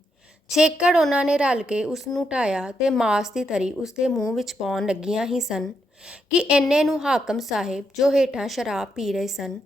ਛੇਕੜ ਉਹਨਾਂ ਨੇ ਰਲ ਕੇ ਉਸ ਨੂੰ ਢਾਇਆ ਤੇ ਮਾਸ ਦੀ ਤਰੀ ਉਸ ਦੇ ਮੂੰਹ ਵਿੱਚ ਪਾਉਣ ਲੱਗੀਆਂ ਹੀ ਸਨ ਕਿ ਐਨੇ ਨੂੰ ਹਾਕਮ ਸਾਹਿਬ ਜੋ ਹੇਠਾਂ ਸ਼ਰਾਬ ਪੀ ਰਹੇ ਸਨ।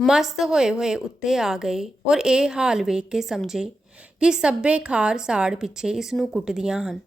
ਮਸਤ ਹੋਏ ਹੋਏ ਉੱਤੇ ਆ ਗਏ ਔਰ ਇਹ ਹਾਲ ਵੇਖ ਕੇ ਸਮਝੇ ਕਿ ਸੱਬੇ ਖਾਰ ਸਾੜ ਪਿੱਛੇ ਇਸ ਨੂੰ ਕੁੱਟਦੀਆਂ ਹਨ।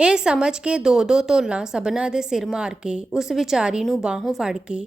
ਇਹ ਸਮਝ ਕੇ ਦੋ ਦੋ ਧੋਲਾਂ ਸਬਨਾ ਦੇ ਸਿਰ ਮਾਰ ਕੇ ਉਸ ਵਿਚਾਰੀ ਨੂੰ ਬਾਹੋਂ ਫੜ ਕੇ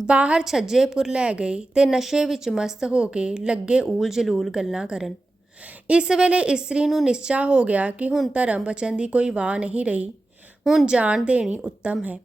ਬਾਹਰ ਛੱਜੇਪੁਰ ਲੈ ਗਏ ਤੇ ਨਸ਼ੇ ਵਿੱਚ ਮਸਤ ਹੋ ਕੇ ਲੱਗੇ ਊਲ ਜਲੂਲ ਗੱਲਾਂ ਕਰਨ। ਇਸ ਵੇਲੇ ਇਸਤਰੀ ਨੂੰ ਨਿਸ਼ਚਾ ਹੋ ਗਿਆ ਕਿ ਹੁਣ ਧਰਮ ਬਚਨ ਦੀ ਕੋਈ ਵਾਹ ਨਹੀਂ ਰਹੀ। ਹੁਣ ਜਾਨ ਦੇਣੀ ਉੱਤਮ ਹੈ।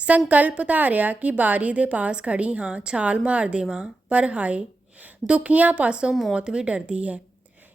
ਸੰਕਲਪ ਧਾਰਿਆ ਕਿ ਬਾਰੀ ਦੇ ਪਾਸ ਖੜੀ ਹਾਂ, ਛਾਲ ਮਾਰ ਦੇਵਾਂ, ਪਰ ਹਾਏ, ਦੁਖੀਆਂ ਪਾਸੋਂ ਮੌਤ ਵੀ ਡਰਦੀ ਹੈ।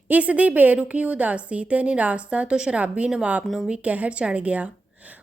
ਇਸ ਦੀ ਬੇਰੁਖੀ ਉਦਾਸੀ ਤੇ ਨਿਰਾਸ਼ਤਾ ਤੋਂ ਸ਼ਰਾਬੀ ਨਵਾਬ ਨੂੰ ਵੀ ਕਹਿਰ ਚੜ ਗਿਆ।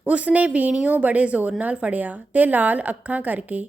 ਉਸਨੇ ਵੀਣੀਓ ਬੜੇ ਜ਼ੋਰ ਨਾਲ ਫੜਿਆ ਤੇ ਲਾਲ ਅੱਖਾਂ ਕਰਕੇ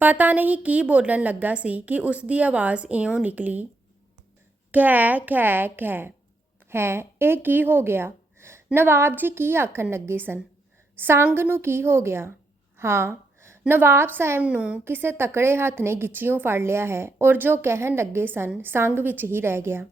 ਪਤਾ ਨਹੀਂ ਕੀ ਬੋਲਣ ਲੱਗਾ ਸੀ ਕਿ ਉਸ ਦੀ ਆਵਾਜ਼ ਇਉਂ ਨਿਕਲੀ ਖੈ ਖੈ ਖੈ ਹੈ, ਇਹ ਕੀ ਹੋ ਗਿਆ? ਨਵਾਬ ਜੀ ਕੀ ਆਖਣ ਲੱਗੇ ਸਨ? ਸੰਗ ਨੂੰ ਕੀ ਹੋ ਗਿਆ? ਹਾਂ, ਨਵਾਬ ਸਾਹਿਬ ਨੂੰ ਕਿਸੇ ਤਕੜੇ ਹੱਥ ਨੇ ਗਿੱਚਿਓਂ ਫੜ ਲਿਆ ਹੈ ਔਰ ਜੋ ਕਹਿਣ ਲੱਗੇ ਸਨ, ਸੰਗ ਵਿੱਚ ਹੀ ਰਹਿ ਗਿਆ।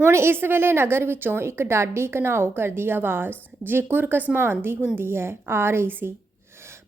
ਹੁਣ ਇਸ ਵੇਲੇ ਨਗਰ ਵਿੱਚੋਂ ਇੱਕ ਡਾਡੀ ਘਨਾਓ ਕਰਦੀ ਆਵਾਜ਼ ਜਿਕੁਰ ਕਸਮਾਨ ਦੀ ਹੁੰਦੀ ਹੈ, ਆ ਰਹੀ ਸੀ।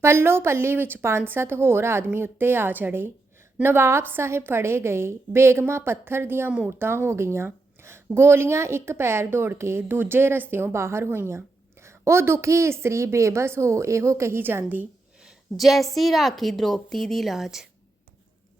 ਪੱਲੋ ਪੱਲੀ ਵਿੱਚ ਪੰਜ ਸੱਤ ਹੋਰ ਆਦਮੀ ਉੱਤੇ ਆ ਚੜੇ ਨਵਾਬ ਸਾਹਿਬ ਫੜੇ ਗਏ, ਬੇਗਮਾਂ ਪੱਥਰ ਦੀਆਂ ਮੂਰਤਾਂ ਹੋ ਗਈਆਂ। ਗੋਲੀਆਂ ਇੱਕ ਪੈਰ ਦੌੜ ਕੇ ਦੂਜੇ ਰਸਤਿਓਂ ਬਾਹਰ ਹੋਈਆਂ। ਉਹ ਦੁਖੀ ਇਸਤਰੀ ਬੇਬਸ ਹੋ ਇਹੋ ਕਹੀ ਜਾਂਦੀ ਜੈਸੀ ਰਾਖੀ ਦ੍ਰੋਪਦੀ ਦੀ ਲਾਜ।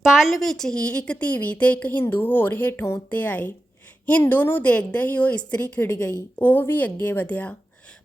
ਪਲ ਵਿੱਚ ਹੀ ਇੱਕ ਧੀਵੀ ਤੇ ਇੱਕ ਹਿੰਦੂ ਹੋਰ ਹੇਠੋਂ ਉੱਤੇ ਆਏ। ਹਿੰਦੂ ਨੂੰ ਦੇਖਦੇ ਹੀ ਉਹ ਇਸਤਰੀ ਖਿੜ ਗਈ, ਉਹ ਵੀ ਅੱਗੇ ਵਧਿਆ।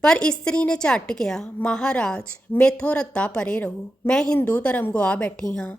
ਪਰ ਇਸਤਰੀ ਨੇ ਝੱਟ ਕਿਹਾ, ਮਹਾਰਾਜ, ਮੇਥੋਂ ਰੱਤਾ ਪਰੇ ਰਹੋ, ਮੈਂ ਹਿੰਦੂ ਧਰਮ ਗਵਾ ਬੈਠੀ ਹਾਂ।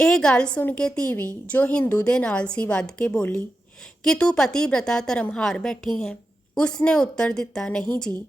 ਇਹ ਗੱਲ ਸੁਣ ਕੇ ਧੀਵੀ, ਜੋ ਹਿੰਦੂ ਦੇ ਨਾਲ ਸੀ, ਵੱਧ ਕੇ ਬੋਲੀ, ਕਿ ਤੂੰ ਪਤੀ ਬ੍ਰਤਾ ਧਰਮ ਹਾਰ ਬੈਠੀ ਹੈ। ਉਸਨੇ ਉੱਤਰ ਦਿੱਤਾ, ਨਹੀਂ ਜੀ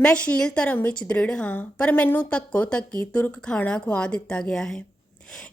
ਮੈਂ ਸ਼ੀਲ ਧਰਮ ਵਿੱਚ ਦ੍ਰਿੜ ਹਾਂ, ਪਰ ਮੈਨੂੰ ਤੱਕੋ ਤੱਕੀ ਤੁਰਕ ਖਾਣਾ ਖਵਾ ਦਿੱਤਾ ਗਿਆ ਹੈ।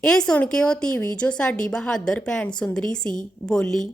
ਇਹ ਸੁਣ ਕੇ ਉਹ ਧੀਵੀ, ਜੋ ਸਾਡੀ ਬਹਾਦਰ ਭੈਣ ਸੁੰਦਰੀ ਸੀ, ਬੋਲੀ,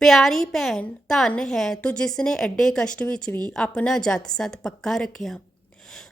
ਪਿਆਰੀ ਭੈਣ, ਧਨ ਹੈ ਤੂੰ ਜਿਸ ਨੇ ਐਡੇ ਕਸ਼ਟ ਵਿੱਚ ਵੀ ਆਪਣਾ ਜੱਤ ਸੱਤ ਪੱਕਾ ਰੱਖਿਆ।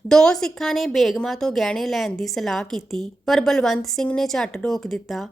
ਦੋ ਸਿੱਖਾਂ ਨੇ ਬੇਗਮਾਂ ਤੋਂ ਗਹਿਣੇ ਲੈਣ ਦੀ ਸਲਾਹ ਕੀਤੀ, ਪਰ ਬਲਵੰਤ ਸਿੰਘ ਨੇ ਝੱਟ ਰੋਕ ਦਿੱਤਾ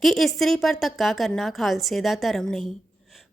ਕਿ ਇਸਤਰੀ ਪਰ ਧੱਕਾ ਕਰਨਾ ਖਾਲਸੇ ਦਾ ਧਰਮ ਨਹੀਂ।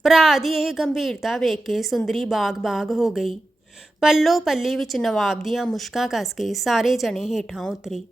ਭਰਾ ਦੀ ਇਹ ਗੰਭੀਰਤਾ ਵੇਖ ਕੇ ਸੁੰਦਰੀ ਬਾਗ-ਬਾਗ ਹੋ ਗਈ। ਪੱਲੋ ਪੱਲੀ ਵਿੱਚ ਨਵਾਬ ਦੀਆਂ ਮੁਸ਼ਕਾਂ ਕੱਸ ਕੇ ਸਾਰੇ ਜਣੇ ਹੇਠਾਂ ਉਤਰੇ।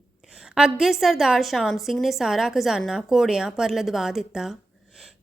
ਅੱਗੇ ਸਰਦਾਰ ਸ਼ਾਮ ਸਿੰਘ ਨੇ ਸਾਰਾ ਖਜ਼ਾਨਾ ਘੋੜਿਆਂ ਪਰ ਲਦਵਾ ਦਿੱਤਾ।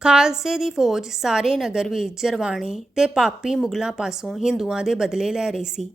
ਖਾਲਸੇ ਦੀ ਫੌਜ ਸਾਰੇ ਨਗਰ ਵਿੱਚ ਜਰਵਾਣੇ ਤੇ ਪਾਪੀ ਮੁਗਲਾਂ ਪਾਸੋਂ ਹਿੰਦੂਆਂ ਦੇ ਬਦਲੇ ਲੈ ਰਹੀ ਸੀ।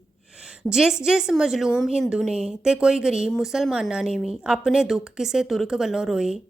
ਜਿਸ ਜਿਸ ਮਜਲੂਮ ਹਿੰਦੂ ਨੇ ਤੇ ਕੋਈ ਗਰੀਬ ਮੁਸਲਮਾਨਾਂ ਨੇ ਵੀ ਆਪਣੇ ਦੁੱਖ ਕਿਸੇ ਤੁਰਕ ਵੱਲੋਂ ਰੋਏ,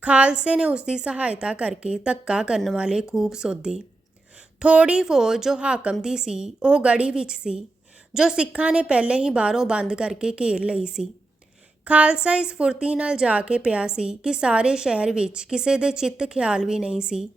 ਖਾਲਸੇ ਨੇ ਉਸ ਦੀ ਸਹਾਇਤਾ ਕਰਕੇ ਧੱਕਾ ਕਰਨ ਵਾਲੇ ਖੂਬ ਸੋਧੇ। ਥੋੜੀ ਫੌਜ ਜੋ ਹਾਕਮ ਦੀ ਸੀ, ਉਹ ਗੜੀ ਵਿੱਚ ਸੀ, ਜੋ ਸਿੱਖਾਂ ਨੇ ਪਹਿਲੇ ਹੀ ਬਾਹਰੋਂ ਬੰਦ ਕਰਕੇ ਘੇਰ ਲਈ ਸੀ। ਖਾਲਸਾ ਇਸ ਫੁਰਤੀ ਨਾਲ ਜਾ ਕੇ ਪਿਆ ਸੀ ਕਿ ਸਾਰੇ ਸ਼ਹਿਰ ਵਿੱਚ ਕਿਸੇ ਦੇ ਚਿੱਤ ਖਿਆਲ ਵੀ ਨਹੀਂ ਸੀ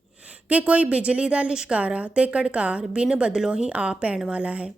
ਕਿ ਕੋਈ ਬਿਜਲੀ ਦਾ ਲਿਸ਼ਕਾਰਾ ਤੇ ਕੜਕਾਰ ਬਿਨ ਬਦਲੋਂ ਹੀ ਆ ਪੈਣ ਵਾਲਾ ਹੈ।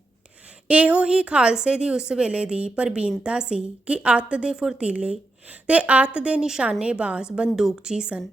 ਇਹੋ ਹੀ ਖਾਲਸੇ ਦੀ ਉਸ ਵੇਲੇ ਦੀ ਪਰਬੀਨਤਾ ਸੀ ਕਿ ਅੱਤ ਦੇ ਫੁਰਤੀਲੇ ਤੇ ਅੱਤ ਦੇ ਨਿਸ਼ਾਨੇਬਾਜ਼ ਬੰਦੂਕਚੀ ਸਨ।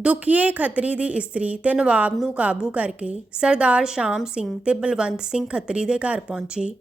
ਦੁਖੀਏ ਖੱਤਰੀ ਦੀ ਇਸਤਰੀ ਤੇ ਨਵਾਬ ਨੂੰ ਕਾਬੂ ਕਰਕੇ ਸਰਦਾਰ ਸ਼ਾਮ ਸਿੰਘ ਤੇ ਬਲਵੰਤ ਸਿੰਘ ਖੱਤਰੀ ਦੇ ਘਰ ਪਹੁੰਚੇ।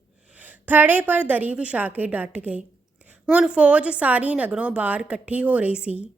ਥੜੇ ਪਰ ਦਰੀ ਵਿਛਾ ਕੇ ਡਟ ਗਏ। ਹੁਣ ਫੌਜ ਸਾਰੀ ਨਗਰੋਂ ਬਾਹਰ ਇਕੱਠੀ ਹੋ ਰਹੀ ਸੀ।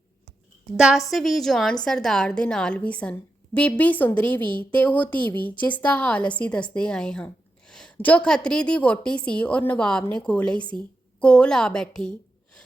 10 ਵੀ ਜਵਾਨ ਸਰਦਾਰ ਦੇ ਨਾਲ ਵੀ ਸਨ। ਬੀਬੀ ਸੁੰਦਰੀ ਵੀ ਤੇ ਉਹ ਧੀ ਵੀ ਜਿਸ ਦਾ ਹਾਲ ਅਸੀਂ ਦੱਸਦੇ ਆਏ ਹਾਂ। ਜੋ ਖੱਤਰੀ ਦੀ ਵੋਟੀ ਸੀ ਔਰ ਨਵਾਬ ਨੇ ਖੋ ਲਈ ਸੀ, ਕੋਲ ਆ ਬੈਠੀ।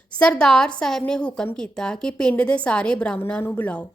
ਸਰਦਾਰ ਸਾਹਿਬ ਨੇ ਹੁਕਮ ਕੀਤਾ ਕਿ ਪਿੰਡ ਦੇ ਸਾਰੇ ਬ੍ਰਾਹਮਣਾਂ ਨੂੰ ਬੁਲਾਓ।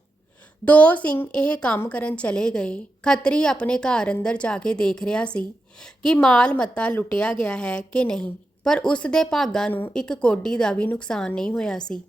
ਦੋ ਸਿੰਘ ਇਹ ਕੰਮ ਕਰਨ ਚਲੇ ਗਏ। ਖੱਤਰੀ ਆਪਣੇ ਘਰ ਅੰਦਰ ਜਾ ਕੇ ਦੇਖ ਰਿਹਾ ਸੀ ਕਿ ਮਾਲ ਮੱਤਾ ਲੁੱਟਿਆ ਗਿਆ ਹੈ ਕਿ ਨਹੀਂ, ਪਰ ਉਸ ਦੇ ਭਾਗਾਂ ਨੂੰ ਇੱਕ ਕੋਡੀ ਦਾ ਵੀ ਨੁਕਸਾਨ ਨਹੀਂ ਹੋਇਆ ਸੀ।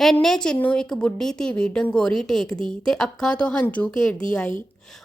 ਐਨੇ ਚਿੰਨੂ ਇੱਕ ਬੁੱਢੀ ਧੀਵੀ ਡੰਗੋਰੀ ਟੇਕਦੀ ਤੇ ਅੱਖਾਂ ਤੋਂ ਹੰਝੂ ਘੇਰਦੀ ਆਈ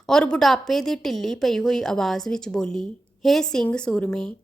ਔਰ ਬੁਢਾਪੇ ਦੀ ਢਿੱਲੀ ਪਈ ਹੋਈ ਆਵਾਜ਼ ਵਿੱਚ ਬੋਲੀ, ਹੇ ਸਿੰਘ ਸੂਰਮੇ,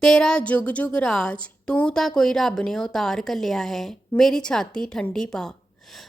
ਤੇਰਾ ਜੁਗ ਜੁਗ ਰਾਜ, ਤੂੰ ਤਾਂ ਕੋਈ ਰੱਬ ਨੇ ਉਤਾਰ ਕੱਲਿਆ ਹੈ, ਮੇਰੀ ਛਾਤੀ ਠੰਡੀ ਪਾ।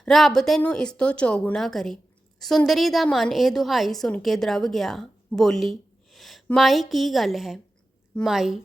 ਰੱਬ ਤੈਨੂੰ ਇਸ ਤੋਂ ਚੌਗੁਣਾ ਕਰੇ। ਸੁੰਦਰੀ ਦਾ ਮਨ ਇਹ ਦੁਹਾਈ ਸੁਣ ਕੇ ਦਰਵ ਗਿਆ, ਬੋਲੀ, ਮਾਈ ਕੀ ਗੱਲ ਹੈ? ਮਾਈ,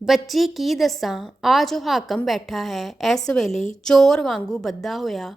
ਬੱਚੀ ਕੀ ਦੱਸਾਂ? ਆ ਜੋ ਹਾਕਮ ਬੈਠਾ ਹੈ, ਇਸ ਵੇਲੇ ਚੋਰ ਵਾਂਗੂ ਬੱਧਾ ਹੋਇਆ।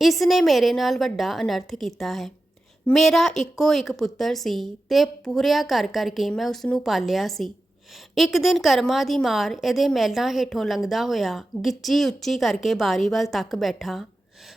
ਇਸ ਨੇ ਮੇਰੇ ਨਾਲ ਵੱਡਾ ਅਨਰਥ ਕੀਤਾ ਹੈ। ਮੇਰਾ ਇੱਕੋ ਇੱਕ ਪੁੱਤਰ ਸੀ ਤੇ ਪੂਰਿਆ ਕਰ ਕਰਕੇ ਮੈਂ ਉਸ ਨੂੰ ਪਾਲਿਆ ਸੀ। ਇੱਕ ਦਿਨ ਕਰਮਾ ਦੀ ਮਾਰ ਇਹਦੇ ਮਹਿਲਾਂ ਹੇਠੋਂ ਲੰਘਦਾ ਹੋਇਆ ਗਿੱਚੀ ਉੱਚੀ ਕਰਕੇ ਬਾਰੀ ਵੱਲ ਤੱਕ ਬੈਠਾ।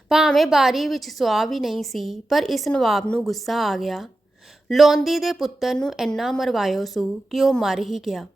ਭਾਵੇਂ ਬਾਰੀ ਵਿੱਚ ਸੁਆਹ ਵੀ ਨਹੀਂ ਸੀ, ਪਰ ਇਸ ਨਵਾਬ ਨੂੰ ਗੁੱਸਾ ਆ ਗਿਆ। ਲੋਂਦੀ ਦੇ ਪੁੱਤਰ ਨੂੰ ਇੰਨਾ ਮਰਵਾਇਓ ਸੂ ਕਿ ਉਹ ਮਰ ਹੀ ਗਿਆ।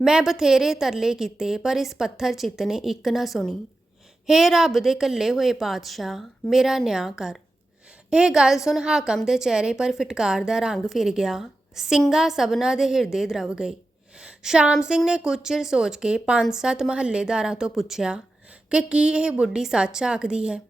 ਮੈਂ ਬਥੇਰੇ ਤਰਲੇ ਕੀਤੇ, ਪਰ ਇਸ ਪੱਥਰ ਚਿੱਤ ਨੇ ਇੱਕ ਨਾ ਸੁਣੀ। ਹੇ ਰੱਬ ਦੇ ਕੱਲੇ ਹੋਏ ਪਾਤਸ਼ਾਹ, ਮੇਰਾ ਨਿਆਂ ਕਰ। ਇਹ ਗੱਲ ਸੁਣ ਹਾਕਮ ਦੇ ਚਿਹਰੇ ਪਰ ਫਿਟਕਾਰ ਦਾ ਰੰਗ ਫਿਰ ਗਿਆ। ਸਿੰਘਾ ਸਬਨਾ ਦੇ ਹਿਰਦੇ ਦਰਵ ਗਏ। ਸ਼ਾਮ ਸਿੰਘ ਨੇ ਕੁਝ ਚਿਰ ਸੋਚ ਕੇ ਪੰਜ ਸੱਤ ਮਹੱਲੇਦਾਰਾਂ ਤੋਂ ਪੁੱਛਿਆ ਕਿ ਕੀ ਇਹ ਬੁੱਢੀ ਸੱਚ ਆਖਦੀ ਹੈ?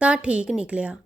ਤਾਂ ਠੀਕ ਨਿਕਲਿਆ।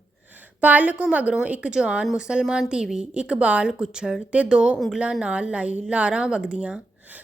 ਪਲ ਕੁ ਮਗਰੋਂ ਇੱਕ ਜਵਾਨ ਮੁਸਲਮਾਨ ਧੀਵੀ ਇੱਕ ਬਾਲ ਕੁੱਛੜ ਤੇ ਦੋ ਉਂਗਲਾਂ ਨਾਲ ਲਾਈ ਲਾਰਾਂ ਵਗਦੀਆਂ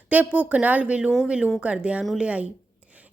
ਤੇ ਭੁੱਖ ਨਾਲ ਵਿਲੂ ਵਿਲੂ ਕਰਦਿਆਂ ਨੂੰ ਲਿਆਈ।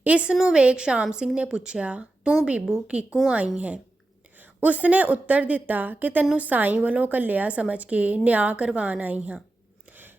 ਇਸ ਨੂੰ ਵੇਖ ਸ਼ਾਮ ਸਿੰਘ ਨੇ ਪੁੱਛਿਆ, ਤੂੰ ਬੀਬੂ ਕਿੱਕੂ ਆਈ ਹੈ? ਉਸਨੇ ਉੱਤਰ ਦਿੱਤਾ ਕਿ, ਤੈਨੂੰ ਸਾਈਂ ਵੱਲੋਂ ਕੱਲਿਆ ਸਮਝ ਕੇ ਨਿਆਂ ਕਰਵਾਉਣ ਆਈ ਹਾਂ।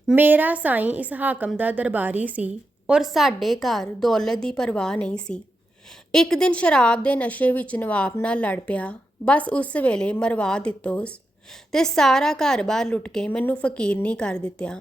ਮੇਰਾ ਸਾਈਂ ਇਸ ਹਾਕਮ ਦਾ ਦਰਬਾਰੀ ਸੀ ਔਰ ਸਾਡੇ ਘਰ ਦੌਲਤ ਦੀ ਪਰਵਾਹ ਨਹੀਂ ਸੀ। ਇੱਕ ਦਿਨ ਸ਼ਰਾਬ ਦੇ ਨਸ਼ੇ ਵਿੱਚ ਨਵਾਬ ਨਾਲ ਲੜ ਪਿਆ। ਬਸ ਉਸ ਵੇਲੇ ਮਰਵਾ ਦਿੱਤੋਸ ਤੇ ਸਾਰਾ ਘਰ-ਬਾਰ ਲੁੱਟ ਕੇ ਮੈਨੂੰ ਫਕੀਰ ਨਹੀਂ ਕਰ ਦਿੱਤਿਆ।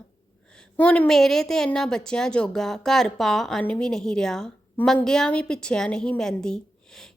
ਹੁਣ ਮੇਰੇ ਤੇ ਇੰਨਾ ਬੱਚਿਆਂ ਜੋਗਾ ਘਰ ਪਾ ਅੰਨ ਵੀ ਨਹੀਂ ਰਿਹਾ, ਮੰਗਿਆਂ ਵੀ ਪਿੱਛਿਆਂ ਨਹੀਂ ਮੈਂਦੀ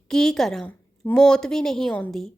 ਕੀ ਕਰਾਂ? ਮੌਤ ਵੀ ਨਹੀਂ ਆਉਂਦੀ।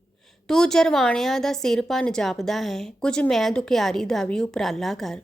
ਤੂੰ ਜਰਵਾਣਿਆਂ ਦਾ ਸਿਰ ਭੰਨ ਜਾਪਦਾ ਹੈ, ਕੁਝ ਮੈਂ ਦੁਖਿਆਰੀ ਦਾ ਵੀ ਉਪਰਾਲਾ ਕਰ।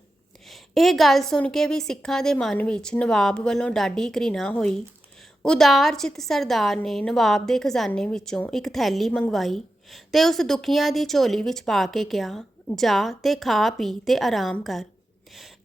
ਇਹ ਗੱਲ ਸੁਣ ਕੇ ਵੀ ਸਿੱਖਾਂ ਦੇ ਮਨ ਵਿੱਚ ਨਵਾਬ ਵੱਲੋਂ ਡਾਢੀ ਘ੍ਰਿਣਾ ਹੋਈ। ਉਦਾਰ ਚਿਤ ਸਰਦਾਰ ਨੇ ਨਵਾਬ ਦੇ ਖਜ਼ਾਨੇ ਵਿੱਚੋਂ ਇੱਕ ਥੈਲੀ ਮੰਗਵਾਈ ਤੇ ਉਸ ਦੁਖੀਆਂ ਦੀ ਝੋਲੀ ਵਿੱਚ ਪਾ ਕੇ ਕਿਹਾ, ਜਾ ਤੇ ਖਾ, ਪੀ ਤੇ ਆਰਾਮ ਕਰ।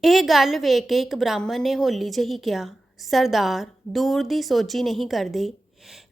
ਇਹ ਗੱਲ ਵੇਖ ਕੇ ਇੱਕ ਬ੍ਰਾਹਮਣ ਨੇ ਹੋਲੀ ਜਿਹੀ ਕਿਹਾ, ਸਰਦਾਰ, ਦੂਰ ਦੀ ਸੋਝੀ ਨਹੀਂ ਕਰਦੇ।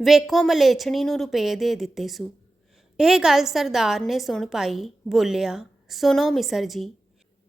ਵੇਖੋ ਮਲੇਛਣੀ ਨੂੰ ਰੁਪਏ ਦੇ ਦਿੱਤੇ ਸੂ। ਇਹ ਗੱਲ ਸਰਦਾਰ ਨੇ ਸੁਣ ਪਾਈ, ਬੋਲਿਆ, ਸੁਣੋ ਮਿਸਰ ਜੀ,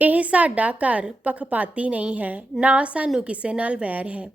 ਇਹ ਸਾਡਾ ਘਰ ਪਖਪਾਤੀ ਨਹੀਂ ਹੈ, ਨਾ ਸਾਨੂੰ ਕਿਸੇ ਨਾਲ ਵੈਰ ਹੈ।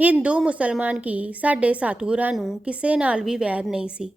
ਹਿੰਦੂ ਮੁਸਲਮਾਨ ਕੀ ਸਾਡੇ ਸਤਿਗੁਰਾਂ ਨੂੰ ਕਿਸੇ ਨਾਲ ਵੀ ਵੈਰ ਨਹੀਂ ਸੀ।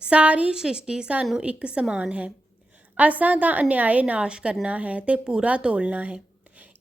ਸਾਰੀ ਸ੍ਰਿਸ਼ਟੀ ਸਾਨੂੰ ਇੱਕ ਸਮਾਨ ਹੈ। ਅਸਾਂ ਦਾ ਅਨਿਆਏ ਨਾਸ਼ ਕਰਨਾ ਹੈ ਤੇ ਪੂਰਾ ਤੋਲਣਾ ਹੈ।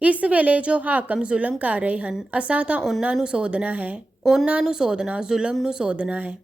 ਇਸ ਵੇਲੇ ਜੋ ਹਾਕਮ ਜ਼ੁਲਮ ਕਰ ਰਹੇ ਹਨ, ਅਸਾਂ ਤਾਂ ਉਹਨਾਂ ਨੂੰ ਸੋਧਣਾ ਹੈ। ਉਹਨਾਂ ਨੂੰ ਸੋਧਣਾ, ਜ਼ੁਲਮ ਨੂੰ ਸੋਧਣਾ ਹੈ।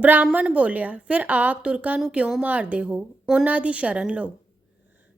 ਬ੍ਰਾਹਮਣ ਬੋਲਿਆ, ਫਿਰ ਆਪ ਤੁਰਕਾਂ ਨੂੰ ਕਿਉਂ ਮਾਰਦੇ ਹੋ? ਉਹਨਾਂ ਦੀ ਸ਼ਰਨ ਲਓ।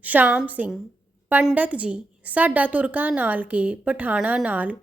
ਸ਼ਾਮ ਸਿੰਘ, ਪੰਡਤ ਜੀ, ਸਾਡਾ ਤੁਰਕਾਂ ਨਾਲ ਕੇ ਪਠਾਣਾ ਨਾਲ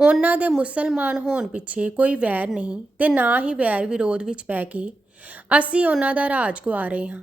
ਉਹਨਾਂ ਦੇ ਮੁਸਲਮਾਨ ਹੋਣ ਪਿੱਛੇ ਕੋਈ ਵੈਰ ਨਹੀਂ ਤੇ ਨਾ ਹੀ ਵੈਰ ਵਿਰੋਧ ਵਿੱਚ ਪੈ ਕੇ ਅਸੀਂ ਉਹਨਾਂ ਦਾ ਰਾਜ ਗਵਾ ਰਹੇ ਹਾਂ।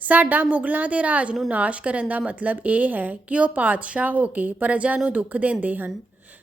ਸਾਡਾ ਮੁਗਲਾਂ ਦੇ ਰਾਜ ਨੂੰ ਨਾਸ਼ ਕਰਨ ਦਾ ਮਤਲਬ ਇਹ ਹੈ ਕਿ ਉਹ ਪਾਤਸ਼ਾਹ ਹੋ ਕੇ ਪ੍ਰਜਾ ਨੂੰ ਦੁੱਖ ਦਿੰਦੇ ਹਨ,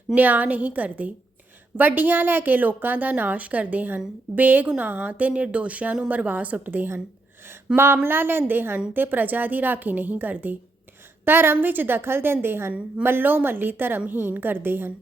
ਨਿਆਂ ਨਹੀਂ ਕਰਦੇ। ਵੱਡੀਆਂ ਲੈ ਕੇ ਲੋਕਾਂ ਦਾ ਨਾਸ਼ ਕਰਦੇ ਹਨ, ਬੇਗੁਨਾਹਾਂ ਤੇ ਨਿਰਦੋਸ਼ੀਆਂ ਨੂੰ ਮਰਵਾ ਸੁੱਟਦੇ ਹਨ। ਮਾਮਲਾ ਲੈਂਦੇ ਹਨ ਤੇ ਪ੍ਰਜਾ ਦੀ ਰਾਖੀ ਨਹੀਂ ਕਰਦੇ। ਧਰਮ ਵਿੱਚ ਦਖਲ ਦਿੰਦੇ ਹਨ ਮੱਲੋ ਮੱਲੀ ਧਰਮਹੀਨ ਕਰਦੇ ਹਨ।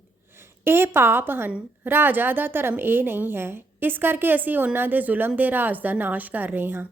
ਇਹ ਪਾਪ ਹਨ, ਰਾਜਾ ਦਾ ਧਰਮ ਇਹ ਨਹੀਂ ਹੈ। ਇਸ ਕਰਕੇ ਅਸੀਂ ਉਹਨਾਂ ਦੇ ਜ਼ੁਲਮ ਦੇ ਰਾਜ ਦਾ ਨਾਸ਼ ਕਰ ਰਹੇ ਹਾਂ।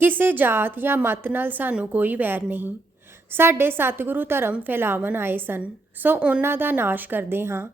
ਕਿਸੇ ਜਾਤ ਜਾਂ ਮਤ ਨਾਲ ਸਾਨੂੰ ਕੋਈ ਵੈਰ ਨਹੀਂ। ਸਾਡੇ ਸਤਿਗੁਰੂ ਧਰਮ ਫੈਲਾਵਣ ਆਏ ਸਨ, ਸੋ ਉਹਨਾਂ ਦਾ ਨਾਸ਼ ਕਰਦੇ ਹਾਂ,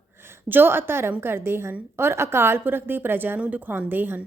ਜੋ ਅਧਰਮ ਕਰਦੇ ਹਨ ਔਰ ਅਕਾਲ ਪੁਰਖ ਦੀ ਪ੍ਰਜਾ ਨੂੰ ਦਿਖਾਉਂਦੇ ਹਨ।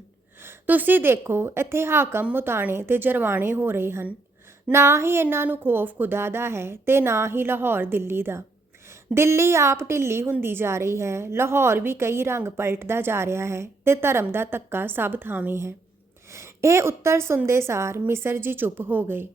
ਤੁਸੀਂ ਦੇਖੋ, ਇੱਥੇ ਹਾਕਮ ਮੁਤਾਣੇ ਤੇ ਜਰਵਾਣੇ ਹੋ ਰਹੇ ਹਨ। ਨਾ ਹੀ ਇਹਨਾਂ ਨੂੰ ਖੋਫ ਖੁਦਾ ਦਾ ਹੈ ਤੇ ਨਾ ਹੀ ਲਾਹੌਰ ਦਿੱਲੀ ਦਾ। ਦਿੱਲੀ ਆਪ ਢਿੱਲੀ ਹੁੰਦੀ ਜਾ ਰਹੀ ਹੈ। ਲਾਹੌਰ ਵੀ ਕਈ ਰੰਗ ਪਲਟਦਾ ਜਾ ਰਿਹਾ ਹੈ ਤੇ ਧਰਮ ਦਾ ਤੱਕਾ ਸਭ ਥਾਵੇਂ ਹੈ। ਇਹ ਉੱਤਰ ਸੁਣਦੇ ਸਾਰ ਮਿਸਰ ਜੀ ਚੁੱਪ ਹੋ ਗਏ।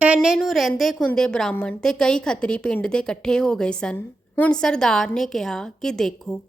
ਐਨੇ ਨੂੰ ਰਹਿੰਦੇ ਖੁੰਦੇ ਬ੍ਰਾਹਮਣ ਤੇ ਕਈ ਖੱਤਰੀ ਪਿੰਡ ਦੇ ਇਕੱਠੇ ਹੋ ਗਏ ਸਨ। ਹੁਣ ਸਰਦਾਰ ਨੇ ਕਿਹਾ ਕਿ ਦੇਖੋ,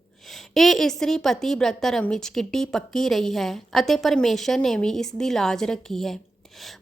ਇਹ ਇਸਤਰੀ ਪਤੀ ਬ੍ਰਤ ਧਰਮ ਵਿੱਚ ਕਿੱਡੀ ਪੱਕੀ ਰਹੀ ਹੈ ਅਤੇ ਪਰਮੇਸ਼ਰ ਨੇ ਵੀ ਇਸ ਦੀ ਲਾਜ ਰੱਖੀ ਹੈ।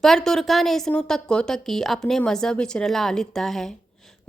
ਪਰ ਤੁਰਕਾਂ ਨੇ ਇਸ ਨੂੰ ਧੱਕੋ ਧੱਕੀ ਆਪਣੇ ਮਜ਼ਹਬ ਵਿੱਚ ਰਲਾ ਲਿੱਤਾ ਹੈ।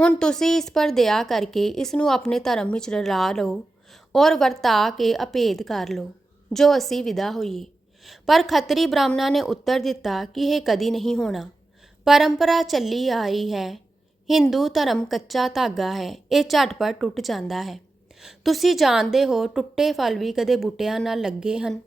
ਹੁਣ ਤੁਸੀਂ ਇਸ ਪਰ ਦਇਆ ਕਰਕੇ ਇਸ ਨੂੰ ਆਪਣੇ ਧਰਮ ਵਿੱਚ ਰਲਾ ਲਓ ਔਰ ਵਰਤਾ ਕੇ ਅਪੇਧ ਕਰ ਲਓ, ਜੋ ਅਸੀਂ ਵਿਦਾ ਹੋਈਏ। ਪਰ ਖੱਤਰੀ ਬ੍ਰਾਹਮਣਾਂ ਨੇ ਉੱਤਰ ਦਿੱਤਾ ਕਿ ਇਹ ਕਦੀ ਨਹੀਂ ਹੋਣਾ। ਪਰੰਪਰਾ ਚੱਲੀ ਆਈ ਹੈ। ਹਿੰਦੂ ਧਰਮ ਕੱਚਾ ਧਾਗਾ ਹੈ। ਇਹ ਝਟਪਟ ਟੁੱਟ ਜਾਂਦਾ ਹੈ। ਤੁਸੀਂ ਜਾਣਦੇ ਹੋ ਟੁੱਟੇ ਫਲ ਵੀ ਕਦੇ ਬੂਟਿਆਂ ਨਾਲ ਲੱਗੇ ਹਨ।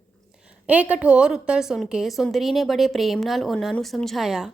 ਇਹ ਕਠੋਰ ਉੱਤਰ ਸੁਣ ਕੇ ਸੁੰਦਰੀ ਨੇ ਬੜੇ ਪ੍ਰੇਮ ਨਾਲ ਉਹਨਾਂ ਨੂੰ ਸਮਝਾਇਆ।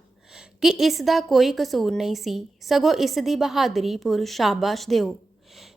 ਕਿ ਇਸ ਦਾ ਕੋਈ ਕਸੂਰ ਨਹੀਂ ਸੀ। ਸਗੋਂ ਇਸ ਦੀ ਬਹਾਦਰੀ ਪੁਰ ਸ਼ਾਬਾਸ਼ ਦਿਓ।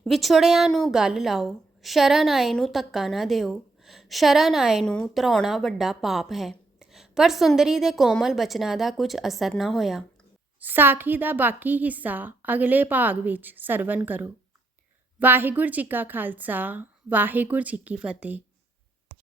ਵਿਛੜਿਆਂ ਨੂੰ ਗੱਲ ਲਾਓ ਸ਼ਰਨ ਆਏ ਨੂੰ ਧੱਕਾ ਨਾ ਦਿਓ। ਸ਼ਰਨ ਆਏ ਨੂੰ ਧਰਾਉਣਾ ਵੱਡਾ ਪਾਪ ਹੈ। ਪਰ ਸੁੰਦਰੀ ਦੇ ਕੋਮਲ ਬਚਨਾਂ ਦਾ ਕੁਝ ਅਸਰ ਨਾ ਹੋਇਆ। ਸਾਖੀ ਦਾ ਬਾਕੀ ਹਿੱਸਾ ਅਗਲੇ ਭਾਗ ਵਿੱਚ ਸਰਵਨ ਕਰੋ। ਵਾਹਿਗੁਰੂ ਜੀ ਕਾ ਖਾਲਸਾ, ਵਾਹਿਗੁਰੂ ਜੀ ਕੀ ਫਤਿਹ।